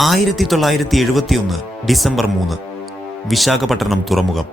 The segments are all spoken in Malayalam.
ആയിരത്തി തൊള്ളായിരത്തി എഴുപത്തിയൊന്ന് ഡിസംബർ മൂന്ന് വിശാഖപട്ടണം തുറമുഖം.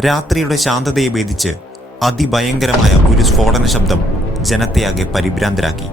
രാത്രിയുടെ ശാന്തതയെ ഭേദിച്ച് അതിഭയങ്കരമായ ഒരു സ്ഫോടന ശബ്ദം ജനത്തെയാകെ പരിഭ്രാന്തരാക്കി.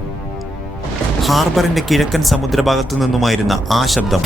ഹാർബറിന്റെ കിഴക്കൻ സമുദ്രഭാഗത്തു നിന്നുമായിരുന്ന ആ ശബ്ദം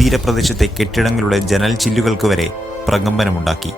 തീരപ്രദേശത്തെ കെട്ടിടങ്ങളുടെ ജനൽ ചില്ലുകൾക്ക് വരെ പ്രകമ്പനമുണ്ടാക്കി.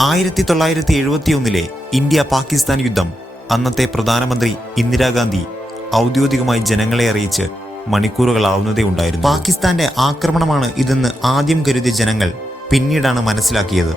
ആയിരത്തി തൊള്ളായിരത്തി എഴുപത്തിയൊന്നിലെ ഇന്ത്യ പാകിസ്ഥാൻ യുദ്ധം അന്നത്തെ പ്രധാനമന്ത്രി ഇന്ദിരാഗാന്ധി ഔദ്യോഗികമായി ജനങ്ങളെ അറിയിച്ച് മണിക്കൂറുകളാവുന്നതേ ഉണ്ടായിരുന്നു പാകിസ്ഥാന്റെ ആക്രമണമാണ് ഇതെന്ന് ആദ്യം കരുതിയ ജനങ്ങൾ പിന്നീടാണ് മനസ്സിലാക്കിയത്.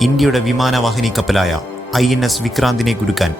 ഇന്ത്യയുടെ വിമാനവാഹിനി കപ്പലായ ഐ എൻ എസ് വിക്രാന്തിനെ കുരുക്കാൻ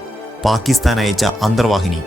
പാകിസ്ഥാൻ അയച്ച അന്തർവാഹിനി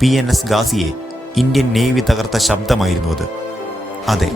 പി എൻ എസ് ഗാസിയെ ഇന്ത്യൻ നേവി തകർത്ത ശബ്ദമായിരുന്നു അത്. അതെ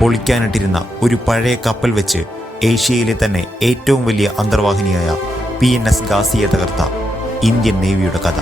പൊളിക്കാനിട്ടിരുന്ന ഒരു പഴയ കപ്പൽ വെച്ച് ഏഷ്യയിലെ തന്നെ ഏറ്റവും വലിയ അന്തർവാഹിനിയായ പി എൻ എസ് ഗാസിയെ തകർത്ത ഇന്ത്യൻ നേവിയുടെ കഥ.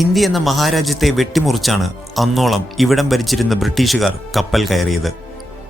ഇന്ത്യ എന്ന മഹാരാജ്യത്തെ വെട്ടിമുറിച്ചാണ് അന്നോളം ഇവിടം ഭരിച്ചിരുന്ന ബ്രിട്ടീഷുകാർ കപ്പൽ കയറിയത്.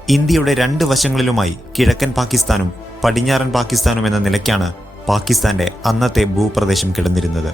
ഇന്ത്യയുടെ രണ്ട് വശങ്ങളിലുമായി കിഴക്കൻ പാകിസ്ഥാനും പടിഞ്ഞാറൻ പാകിസ്ഥാനും എന്ന നിലയ്ക്കാണ് പാകിസ്ഥാന്റെ അന്നത്തെ ഭൂപ്രദേശം കിടന്നിരുന്നത്.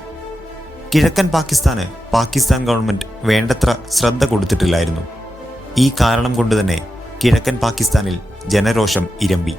കിഴക്കൻ പാകിസ്ഥാന് പാകിസ്ഥാൻ ഗവൺമെന്റ് വേണ്ടത്ര ശ്രദ്ധ കൊടുത്തിട്ടില്ലായിരുന്നു. ഈ കാരണം കൊണ്ട് തന്നെ കിഴക്കൻ പാകിസ്ഥാനിൽ ജനരോഷം ഇരമ്പി.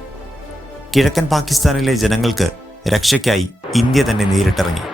കിഴക്കൻ പാകിസ്ഥാനിലെ ജനങ്ങൾക്ക് രക്ഷയ്ക്കായി ഇന്ത്യ തന്നെ നേരിട്ടിറങ്ങി.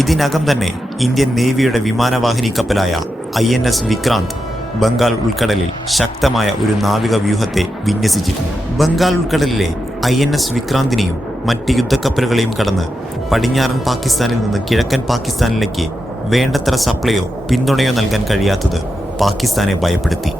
ഇതിനകം തന്നെ ഇന്ത്യൻ നേവിയുടെ വിമാനവാഹിനി കപ്പലായ I N S Vikrant Bengal ഉൾക്കടലിൽ ശക്തമായ ഒരു നാവിക വ്യൂഹത്തെ വിന്യസിച്ചിരുന്നു. ബംഗാൾ ഉൾക്കടലിലെ ഐ എൻ എസ് വിക്രാന്തിനെയും മറ്റ് യുദ്ധക്കപ്പലുകളെയും കടന്ന് പടിഞ്ഞാറൻ പാകിസ്ഥാനിൽ നിന്ന് കിഴക്കൻ പാകിസ്ഥാനിലേക്ക് വേണ്ടത്ര സപ്ലൈയോ പിന്തുണയോ നൽകാൻ കഴിയാത്തത് പാകിസ്ഥാനെ ഭയപ്പെടുത്തി.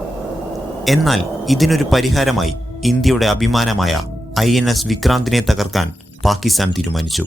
എന്നാൽ ഇതിനൊരു പരിഹാരമായി ഇന്ത്യയുടെ അഭിമാനമായ ഐ എൻ എസ് വിക്രാന്തിനെ തകർക്കാൻ പാകിസ്ഥാൻ തീരുമാനിച്ചു.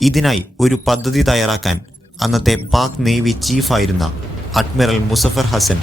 ഇതിനായി ഒരു പദ്ധതി തയ്യാറാക്കാൻ അന്നത്തെ പാക് നേവി ചീഫായിരുന്ന അഡ്മിറൽ മുസഫർ ഹസൻ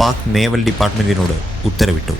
പാക് നേവൽ ഡിപ്പാർട്ട്മെന്റിനോട് ഉത്തരവിട്ടു.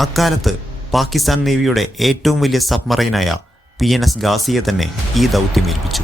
അക്കാലത്ത് പാകിസ്ഥാൻ നേവിയുടെ ഏറ്റവും വലിയ സബ്മറൈനായ പി എൻ എസ് ഗാസിയെ തന്നെ ഈ ദൗത്യമേൽപ്പിച്ചു.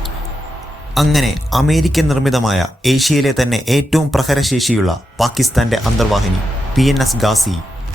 അങ്ങനെ അമേരിക്കൻ നിർമ്മിതമായ ഏഷ്യയിലെ തന്നെ ഏറ്റവും പ്രഹരശേഷിയുള്ള പാകിസ്ഥാന്റെ അന്തർവാഹിനി പി എൻ എസ് ഗാസി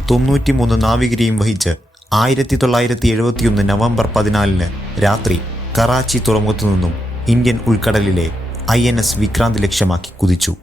തൊണ്ണൂറ്റിമൂന്ന് നാവികരെയും വഹിച്ച് ആയിരത്തി തൊള്ളായിരത്തി എഴുപത്തിയൊന്ന് നവംബർ പതിനാലിന് രാത്രി കറാച്ചി തുറമുഖത്തു നിന്നും ഇന്ത്യൻ ഉൾക്കടലിലെ ഐ എൻ എസ് വിക്രാന്ത് ലക്ഷ്യമാക്കി കുതിച്ചു.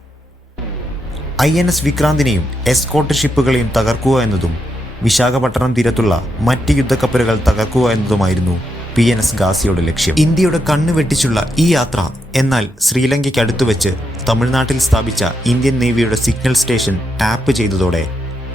ഐ എൻ എസ് വിക്രാന്തിനെയും എസ്കോട്ട് ഷിപ്പുകളെയും തകർക്കുക എന്നതും വിശാഖപട്ടണം തീരത്തുള്ള മറ്റ് യുദ്ധക്കപ്പലുകൾ തകർക്കുക എന്നതുമായിരുന്നു പി എൻ എസ് ഗാസിയുടെ ലക്ഷ്യം. ഇന്ത്യയുടെ കണ്ണു വെട്ടിച്ചുള്ള ഈ യാത്ര എന്നാൽ ശ്രീലങ്കയ്ക്ക് അടുത്തു വെച്ച് തമിഴ്നാട്ടിൽ സ്ഥാപിച്ച ഇന്ത്യൻ നേവിയുടെ സിഗ്നൽ സ്റ്റേഷൻ ടാപ്പ് ചെയ്തതോടെ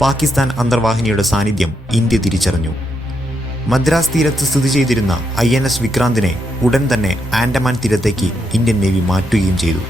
പാകിസ്ഥാൻ അന്തർവാഹിനിയുടെ സാന്നിധ്യം ഇന്ത്യ തിരിച്ചറിഞ്ഞു. മദ്രാസ് തീരത്ത് സ്ഥിതി ചെയ്തിരുന്ന ഐ എൻ എസ് വിക്രാന്തിനെ ഉടൻ തന്നെ ആൻഡമാൻ തീരത്തേക്ക് ഇന്ത്യൻ നേവി മാറ്റുകയും ചെയ്തു.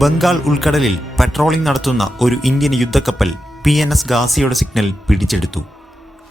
ബംഗാൾ ഉൾക്കടലിൽ പെട്രോളിംഗ് നടത്തുന്ന ഒരു ഇന്ത്യൻ യുദ്ധക്കപ്പൽ പി എൻ എസ് ഗാസിയുടെ സിഗ്നൽ പിടിച്ചെടുത്തു.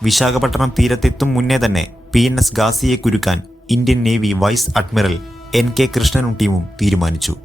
വിശാഖപട്ടണം തീരത്തെത്തും മുന്നേ തന്നെ പി എൻ എസ് ഗാസിയെ കുരുക്കാൻ Indian navy vice admiral N K കൃഷ്ണനും ടീമും തീരുമാനിച്ചു.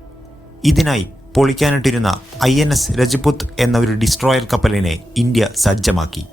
ഇതിനായി പൊളിക്കാനിട്ടിരുന്ന ഐ എൻ എസ് രജപുത്ത് എന്ന ഒരു ഡിസ്ട്രോയർ കപ്പലിനെ ഇന്ത്യ സജ്ജമാക്കി.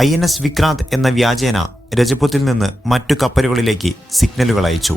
ഐ എൻ എസ് വിക്രാന്ത് എന്ന വ്യാജേന രജപുത്തിൽ നിന്ന് മറ്റു കപ്പലുകളിലേക്ക് സിഗ്നലുകൾ അയച്ചു.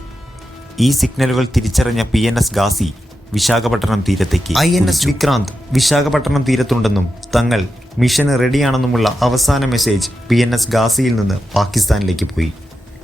ഈ സിഗ്നലുകൾ തിരിച്ചറിഞ്ഞ P N S Ghazi Visakhapatnam തീരത്തേക്ക് I N S Vikrant Visakhapatnam തീരത്തുണ്ടെന്നും തങ്ങൾ മിഷന് റെഡിയാണെന്നുമുള്ള അവസാന മെസ്സേജ് പി എൻ എസ് ഗാസിയിൽ നിന്ന് പാകിസ്ഥാനിലേക്ക് പോയി.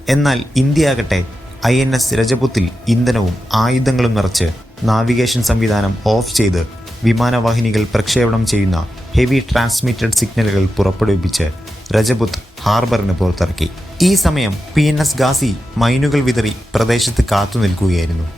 എന്നാൽ ഇന്ത്യ ആകട്ടെ ഐ എൻ എസ് രജപുത്തിൽ ഇന്ധനവും ആയുധങ്ങളും നിറച്ച് നാവിഗേഷൻ സംവിധാനം ഓഫ് ചെയ്ത് വിമാനവാഹിനികൾ പ്രക്ഷേപണം ചെയ്യുന്ന ഹെവി ട്രാൻസ്മിറ്റഡ് സിഗ്നലുകൾ പുറപ്പെടുവിപ്പിച്ച് രജപുത്ത് ഹാർബറിന് പുറത്തിറക്കി. ഈ സമയം പി എൻ എസ് ഗാസി മൈനുകൾ വിതറി പ്രദേശത്ത് കാത്തു നിൽക്കുകയായിരുന്നു.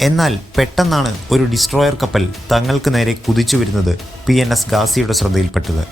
എന്നാൽ പെട്ടെന്നാണ് ഒരു ഡിസ്ട്രോയർ കപ്പൽ തങ്ങൾക്ക് നേരെ കുതിച്ചു വരുന്നത് പി എൻ എസ് ഗാസിയുടെ ശ്രദ്ധയിൽപ്പെട്ടത്.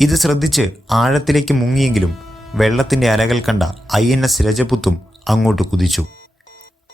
ഇത് ശ്രദ്ധിച്ച് ആഴത്തിലേക്ക് മുങ്ങിയെങ്കിലും വെള്ളത്തിന്റെ അലകൾ കണ്ട ഐ എൻ എസ് രജപുത്തും അങ്ങോട്ട് കുതിച്ചു.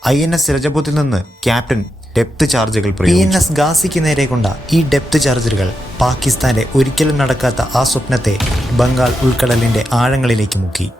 ഐ എൻ എസ് രജപുത്തിൽ നിന്ന് ക്യാപ്റ്റൻ ഡെപ്ത് ചാർജുകൾ പി എൻ എസ് ഗാസിക്ക് നേരെ കൊണ്ട ഈ ഡെപ്ത് ചാർജറുകൾ പാകിസ്ഥാന്റെ ഒരിക്കലും നടക്കാത്ത ആ സ്വപ്നത്തെ ബംഗാൾ ഉൾക്കടലിന്റെ ആഴങ്ങളിലേക്ക് മുക്കി.